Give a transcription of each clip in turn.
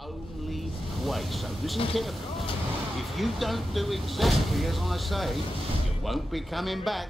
only way. So listen carefully. If you don't do exactly as I say, you won't be coming back.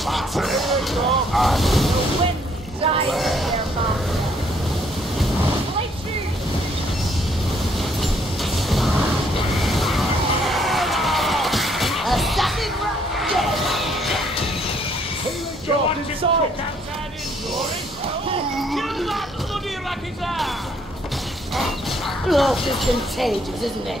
It's contagious, isn't it?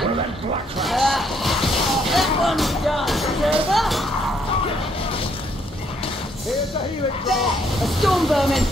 One of them black rats. Ah, that one's done, Silver. Here's the a storm vermin.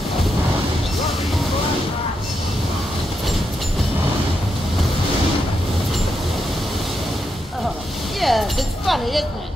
Oh, yes, it's funny, isn't it?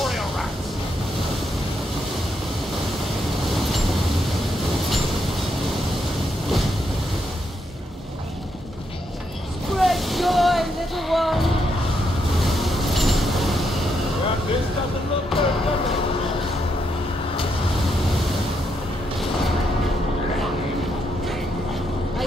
warrior rats. Spread joy, little one. Yeah, this doesn't look good, does it? I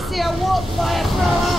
see a warp fire thrower.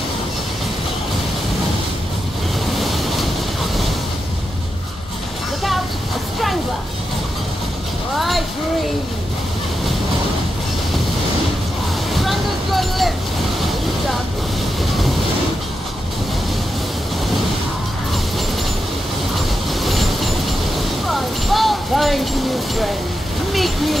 New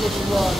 little one.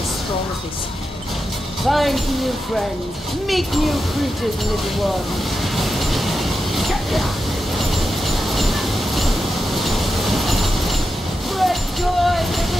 As strong as. Find new friends. Meet new creatures, little one. Spread joy, little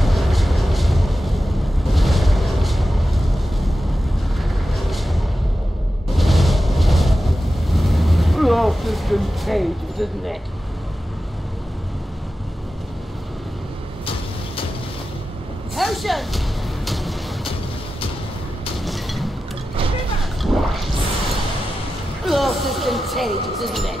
Life is contagious, isn't it?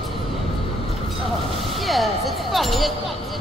Oh, yes, it's funny, it's funny.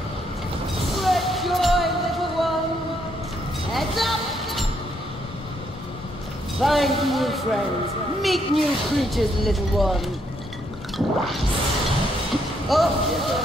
Great joy, little one. Heads up! Find new friends, meet new creatures, little one. Oh, Off you go.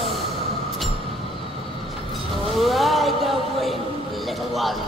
Ride the wind, little one.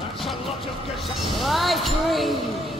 That's a lot of gazette. Fly free.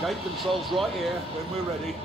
Gate controls right here when we're ready.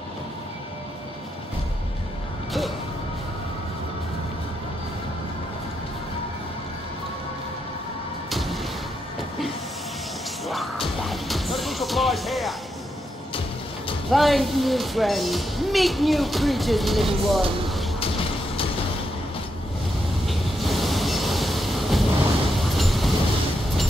Find new friends, meet new creatures, little one.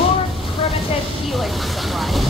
More primitive healing supplies.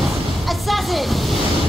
Assassin!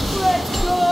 Here! Great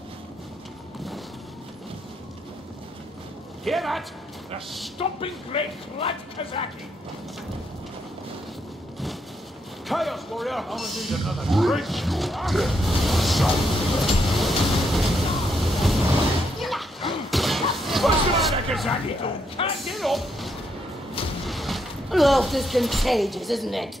Life is contagious, isn't it?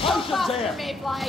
Potions here. Mayfly.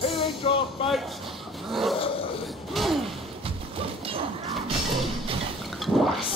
Healing draft, mates.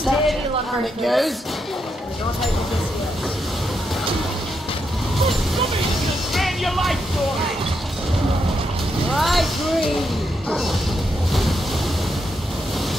Maybe let And it goes. Don't take this yet. Somebody just ran your life story! Fly free.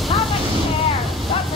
Have a care. That's a chaos warrior. Shoddy armor, these Kazaki!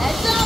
Heads up.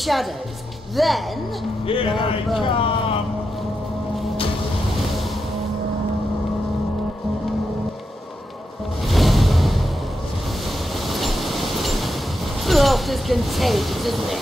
shadows. Then... Here I come! This is contagious, isn't it?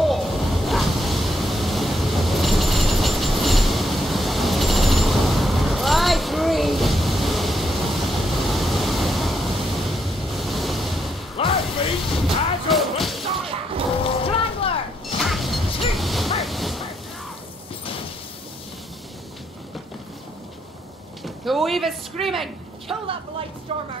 The Weave is screaming! Kill that Blightstormer!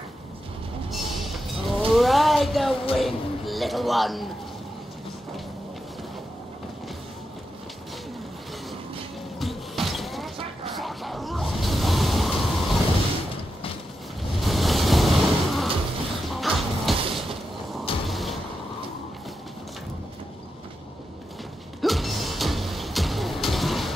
Ride the wind, little one!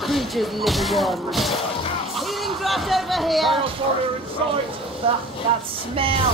creatures, little ones. Healing draft over here. Chaos in sight. That smell.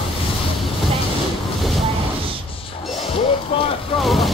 Fire thrower.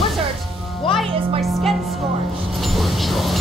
Wizard, why is my skin scorched? Great joy.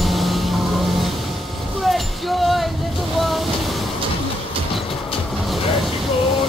Great joy, little one. There you go.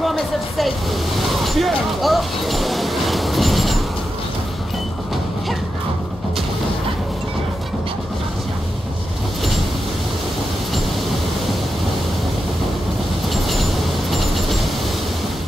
promise of safety. Yeah. Oh.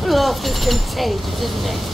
Love is contagious, isn't it?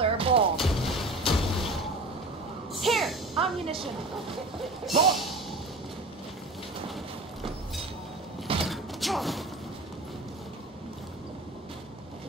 Another bomb. Here, ammunition.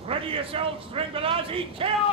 Ready yourselves, Stringbalazzi! Chaos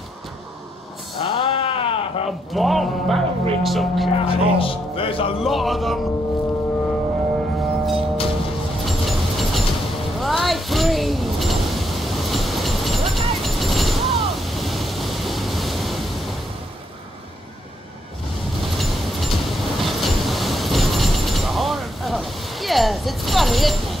yes, it's funny, isn't it?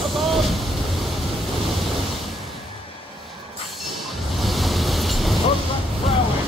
Come on!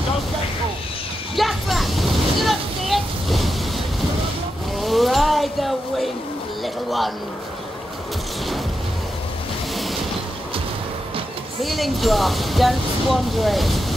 Don't get caught! Just that! You don't see it? Ride the wind, little one. Healing drop. Don't squander it.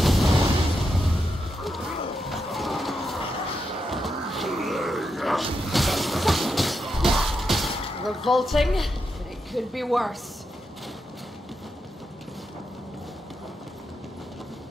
Revolting, but it could be worse.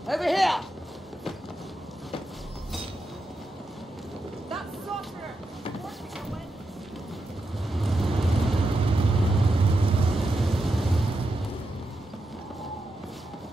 Over here!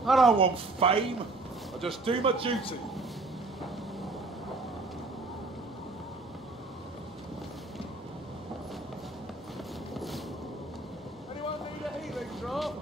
I don't want fame. I just do my duty. Anyone need a healing drop?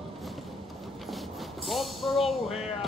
One for all here.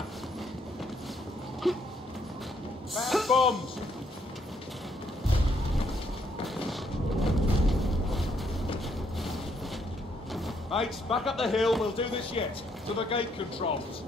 Bad bombs. Mates, back up the hill. We'll do this yet. To the gate controls.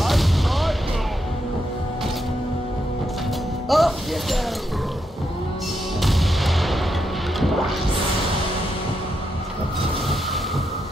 Right, you!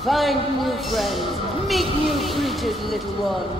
Find new friends. Meet new creatures, little one.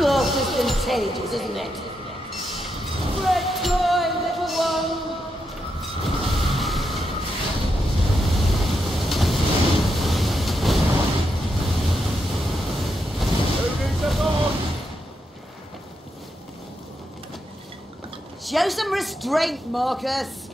Lost is contagious, isn't it? Spread joy, little one. Who needs a dog? Restraint, Markus.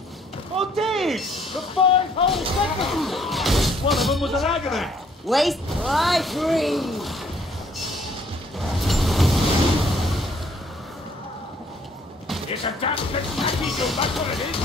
I did! The five whole seconds! One of them was an agony. Waste my free. It's a damn good snacky, so that's what it is.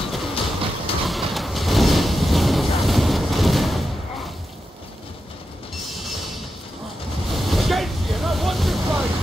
Against you, not one to fight.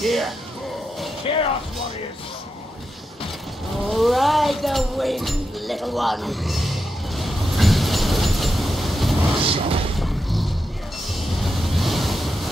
Here, little one.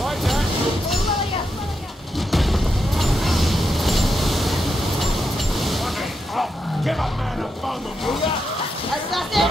Right there. Give a man a bundle, will? Assassin!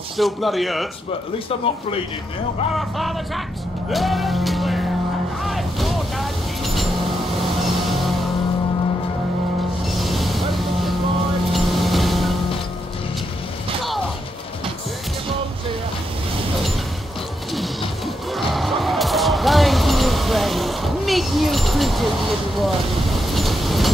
Still bloody hurts, but at least I'm not bleeding now. Our father's axe!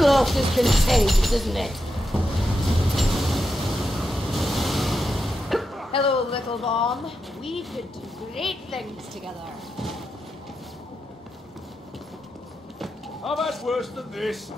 Lost is contagious, isn't it? Hello, little bomb. We could do great things together. I've had worse than this.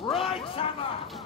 Right, Hammer!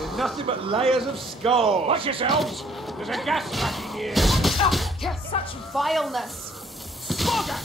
You're nothing but layers of. Watch yourselves! There's a gas pack in here! Oh, such vileness.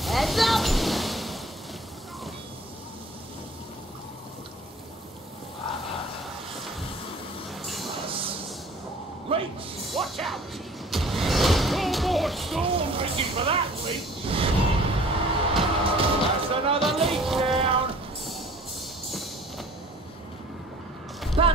Heads up!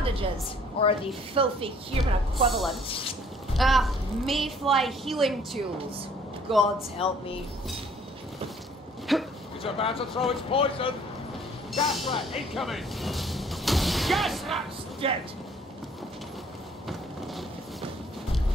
Bandages, or the filthy human equivalent. Ah, mayfly healing tools. Gods help me. It's about to throw its poison. Gas rat incoming. Gas rat's dead!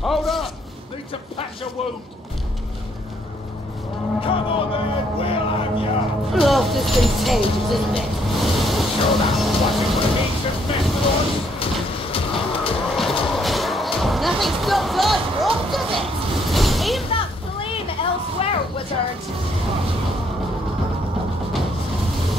Hold up. Need to patch a wound. Come on then. We'll have ya. Lost is contagious, isn't it? Sure that watching for the means of mess with us! Nothing stops us, what does it? Aim that flame elsewhere, wizard.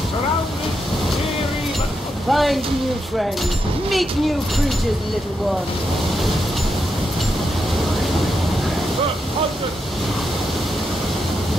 Surrounded, near. Find new friends, meet new creatures, little one. Look.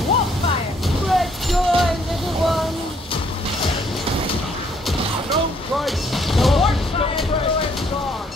What fire? Spread joy, little one. No Christ. The warp fire Fresh throwing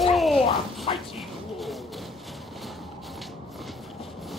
Oh, a mighty roar!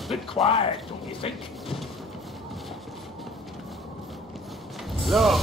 Bit quiet, don't you think? Look,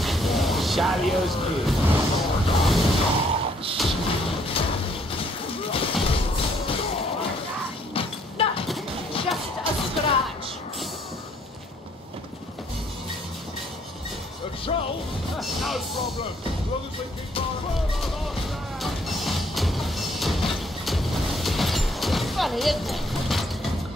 Shalio's good.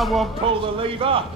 Someone pull the lever.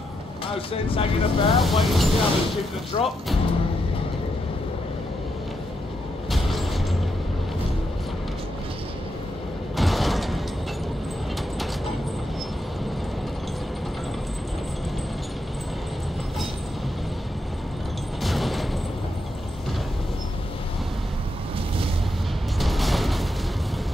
No sense hanging about, waiting for the other ship to drop.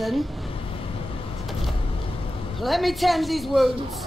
A? Let me tend these wounds.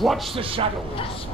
Watch the shadows.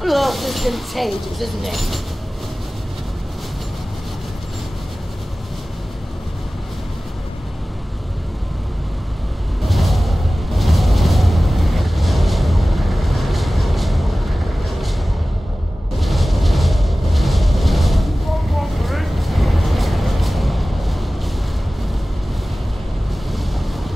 This is contagious, isn't it?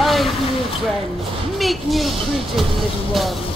Find new friends. Meet new creatures, little one.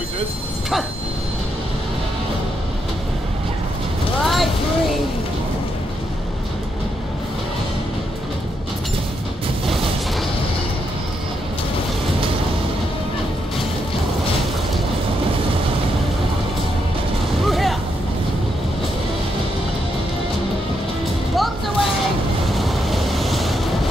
回旋看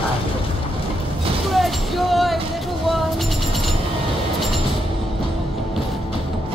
Spread joy, little one.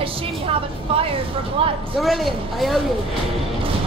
A shame you haven't fired for blood. Kerillian, I owe you.